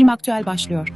Film aktüel başlıyor.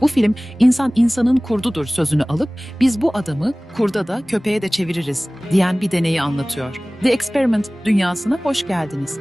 Bu film insan insanın kurdudur sözünü alıp biz bu adamı kurda da köpeğe de çeviririz diyen bir deneyi anlatıyor. The Experiment dünyasına hoş geldiniz.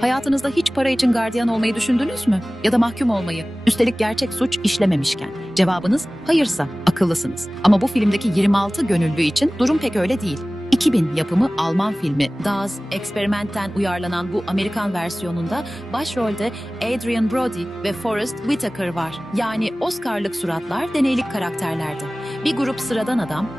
Hayatınızda hiç para için gardiyan olmayı düşündünüz mü? Ya da mahkum olmayı? Üstelik gerçek suç işlememişken. Cevabınız hayırsa akıllısınız. Ama bu filmdeki 26 gönüllü için durum pek öyle değil. 2000 yapımı Alman filmi Das Experiment'ten uyarlanan bu Amerikan versiyonunda başrolde Adrian Brody ve Forrest Whitaker var. Yani Oscar'lık suratlar deneylik karakterlerdi. Bir grup sıradan adam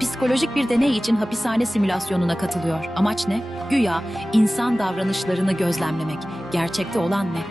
psikolojik bir deney için hapishane simülasyonuna katılıyor. Amaç ne? Güya insan davranışlarını gözlemlemek. Gerçekte olan ne?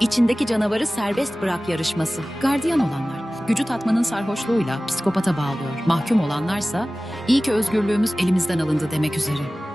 İçindeki canavarı serbest bırak yarışması. Gardiyan olanlar gücü tatmanın sarhoşluğuyla psikopata bağlıyor. Mahkum olanlarsa iyi ki özgürlüğümüz elimizden alındı demek üzere.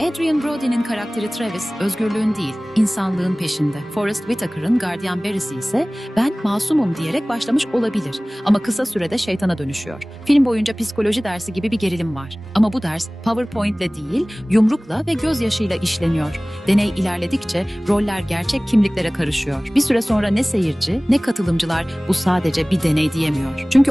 Adrian Brody'nin karakteri Travis özgürlüğün değil, insanlığın peşinde. Forrest Whitaker'ın gardiyan Barry'si ise ben masumum diyerek başlamış olabilir. Ama kısa sürede şeytana dönüşüyor. Film boyunca psikoloji dersi gibi bir gerilim var. Ama bu ders PowerPoint'le değil, yumrukla ve gözyaşıyla işleniyor. Deney ilerledikçe roller gerçek kimliklere karışıyor. Bir süre sonra ne seyirci ne katılımcılar bu sadece bir deney diyemiyor. Çünkü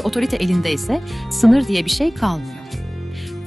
otorite elindeyse sınır diye bir şey kalmıyor.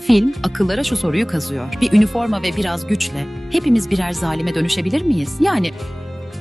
Film akıllara şu soruyu kazıyor. Bir üniforma ve biraz güçle hepimiz birer zalime dönüşebilir miyiz? Yani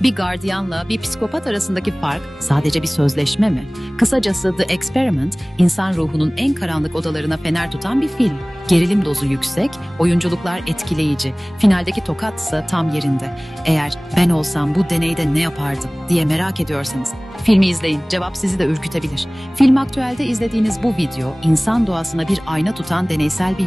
bir gardiyanla bir psikopat arasındaki fark sadece bir sözleşme mi? Kısacası The Experiment, insan ruhunun en karanlık odalarına fener tutan bir film. Gerilim dozu yüksek, oyunculuklar etkileyici, finaldeki tokat ise tam yerinde. Eğer ben olsam bu deneyde ne yapardım diye merak ediyorsanız filmi izleyin, cevap sizi de ürkütebilir. Film aktüelde izlediğiniz bu video, insan doğasına bir ayna tutan deneysel bir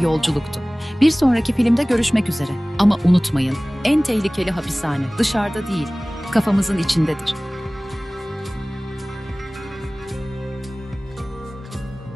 yolculuktu. Bir sonraki filmde görüşmek üzere. Ama unutmayın, en tehlikeli hapishane dışarıda değil, kafamızın içindedir.